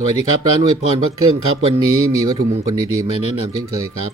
สวัสดีครับ ร้านอวยพรพระเครื่องครับ วันนี้มีวัตถุมงคลดีๆมาแนะนำเช่นเคยครับ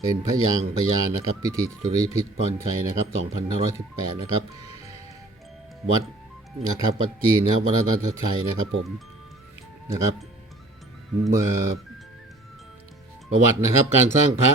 เป็นพระยางพยานนะครับ พิธีจุริพิษพรชัยนะครับ2518 นะครับ วัดนะครับวัดจีนนะครับวัดรัตนชัยนะครับผมนะครับเมื่อประวัตินะครับ การสร้างพระ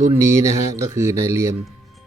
รุ่นนี้นะฮะก็คือนายเลียม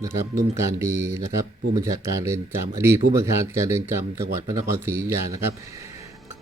นะครับนุ่มการดีนะครับ ผู้บัญชาการเรือนจำอดีตผู้บัญชาการเรือนจำจังหวัดพระนครศรีอยุธยานะครับ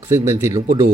ซึ่งเป็นศิษย์หลวงปู่ดู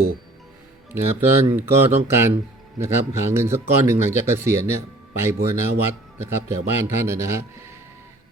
นะครับท่านก็ต้องการนะครับหาเงินสักก้อนหนึ่งหลังจากเกษียณเนี่ยไปบูรณะวัดนะครับแถวบ้านท่านนะฮะ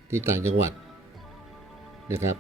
ที่ต่างจังหวัดนะครับ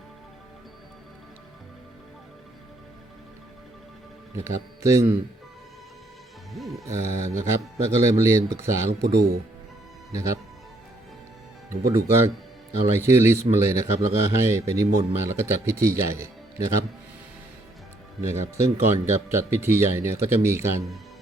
นะครับ ซึ่งเอ่อนะครับแล้วก็เลยมาเรียนปรึกษาหลวงปู่ดูนะครับหลวงปู่ดูก็เอารายชื่อลิสต์มาเลยนะครับ แล้วก็ให้ไปนิมนต์มาแล้วก็จัดพิธีใหญ่นะครับ นะครับ ซึ่งก่อนจะจัดพิธีใหญ่เนี่ยก็จะมีการ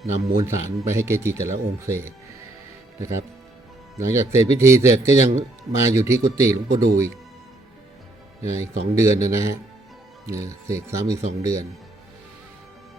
นำมวลสารไปให้เกจิแต่ละองค์เสกนะครับ หลังจากเสร็จพิธีเสร็จก็ยังมาอยู่ที่กุฏิหลวงปู่ดูอีกนะอีกสองเดือนนะฮะเสกซ้ำอีกสองเดือน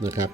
นะครับ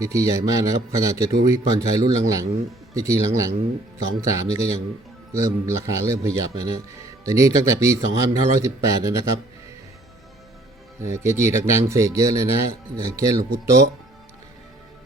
พิธีใหญ่มากนะครับ ขนาดเจตุริพรชัยรุ่นหลังๆ พิธีหลังๆสองสามนี่ก็ยังเริ่มราคาเริ่มขยับนะนะแต่นี่ตั้งแต่ปี 2518นะนะครับ เกจิดังๆเสกเยอะเลยนะอย่างเช่นหลวงพุโตะ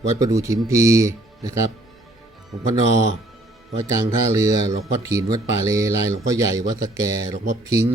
วัดประดูฉิมพีนะครับหลวงพ่อนอวัดกลางท่าเรือหลวงพ่อถินวัดป่าเลไลหลวงพ่อใหญ่วัดสแกหลวงพ่อพิง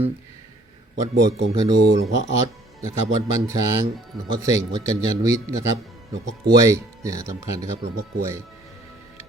วัดโบสถ์กงธนูหลวงพ่อออสนะครับ วัดบ้านช้างหลวงพ่อเส่งวัดกัญญาณวิทย์นะครับ หลวงพ่อกลวยเนี่ยสำคัญนะครับหลวงพ่อกลวย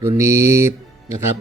รุ่นนี้นะครับ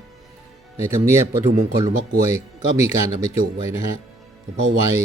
ในธรรมเนียบวัตถุมงคลหลวงพ่อกลวย ก็มีการเอาไปจุไว้นะฮะหลวงพ่อไวย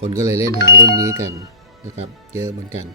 คนก็เลยเล่นหารุ่นนี้กันนะครับ เยอะเหมือนกัน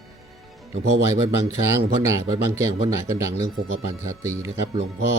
หลวงพ่อไวยวัดบางช้างหลวงพ่อหนาดวัดบางแก้งหลวงพ่อหนาดก็ดังเรื่องโคกปันชาตีนะครับ หลวงพ่อ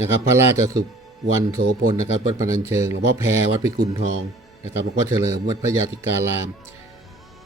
นะครับ พระราชสุวรรณโสพลนะครับวัดพนัญเชิงหลวงพ่อแพรวัดพิกุลทองนะครับหลวงพ่อเฉลิมวัดพระยาติการาม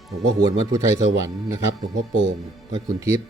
หลวงพ่อหวนวัดพุทธไทยสวรรค์นะครับหลวงพ่อโป่งวัดขุนทิพย์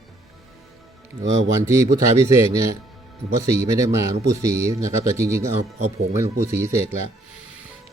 ว่าวันที่พุทธาพิเศษเนี่ยหลวงพ่อศรีไม่ได้มาหลวงปู่ศรีนะครับ แต่จริงๆก็เอาเอาผงให้หลวงปู่ศรีเสกแล้ว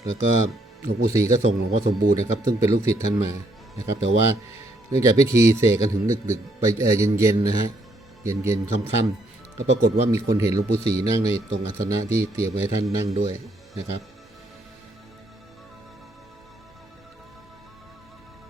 แล้วก็ หลวงปู่ศรีก็ส่งหลวงพ่อสมบูรณ์นะครับ ซึ่งเป็นลูกศิษย์ท่านมานะครับ แต่ว่าเนื่องจากพิธีเสกกันถึงดึกๆไปเออเย็นๆนะฮะเย็นๆค่ำๆก็ปรากฏว่ามีคนเห็นหลวงปู่ศรีนั่งในตรงอาสนะที่เตรียมไว้ท่านนั่งด้วยนะครับ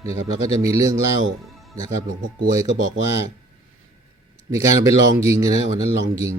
นะครับแล้วก็จะมีเรื่องเล่านะครับ หลวงพ่อกลวยก็บอกว่า มีการไปลองยิงนะวันนั้นลองยิง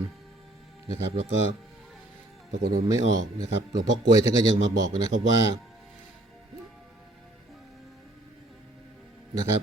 นะครับ แล้วก็ปรากฏว่าไม่ออกนะครับ หลวงพ่อกลวยท่านก็ยังมาบอกนะครับว่า นะครับ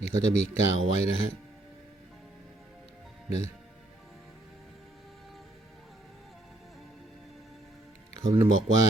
นี่เขาจะมีกล่าวไว้นะฮะนะเขาจะบอกว่า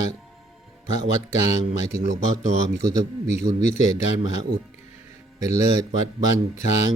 พระวัดกลางหมายถึงหลวงพ่อตอมีคุณมีคุณวิเศษด้านมหาอุด เป็นเลิศวัดบ้านช้าง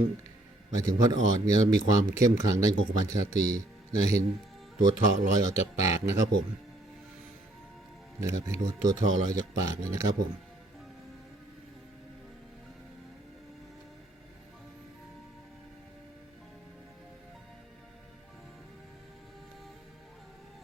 หมายถึงพ่ออ่อนมีมีความเข้มขลังด้านโกกพันชาตีนะเห็นตัวทอลอยออกจากปากนะครับผมนะครับให้ดูตัวทอลอยจากปากเลยนะครับผม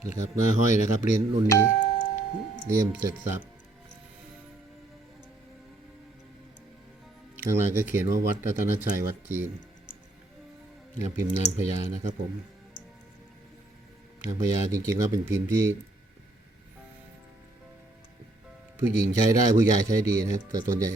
นะครับหน้าห้อยนะครับเรียนรุ่นนี้เลี่ยมเสร็จสับข้างล่างก็เขียนว่าวัดรัตนชัยวัดจีนงานพิมพ์นางพญานะครับผมนางพญาจริงๆแล้วเป็นพิมพ์ที่ ผู้หญิงใช้ได้ผู้ชายใช้ดีนะแต่ส่วนใหญ่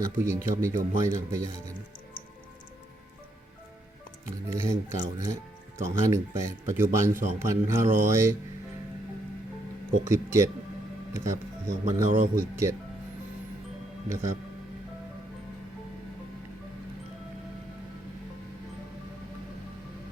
นะผู้หญิงชอบนิยมห้อยนางพญากันอันนี้แห้งเก่านะฮะ สองห้าหนึ่งแปดปัจจุบันสองพันห้าร้อยหกสิบเจ็ดนะครับสองพันห้าร้อยหกสิบเจ็ดนะครับ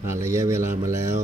ผ่านระยะเวลามาแล้ว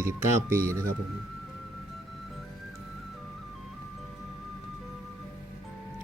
49 ปีนะครับผม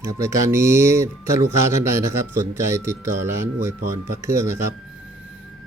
ครับรายการนี้ถ้าลูกค้าท่านใดนะครับ สนใจติดต่อร้านอวยพรพระเครื่องนะครับ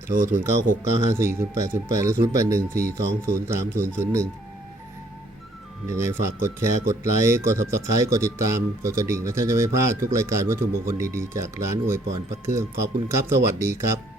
โทร 0 9 6 9 5 4 0 8 0 8 หรือ 0 8 1 4 2 0 3 0 0 1 ยังไงฝากกดแชร์ กดไลค์ กด subscribe กดติดตาม กดกระดิ่ง และท่านจะไม่พลาดทุกรายการวัตถุมงคลดี ๆ จากร้านอวยพรพระเครื่อง ขอบคุณครับ สวัสดีครับ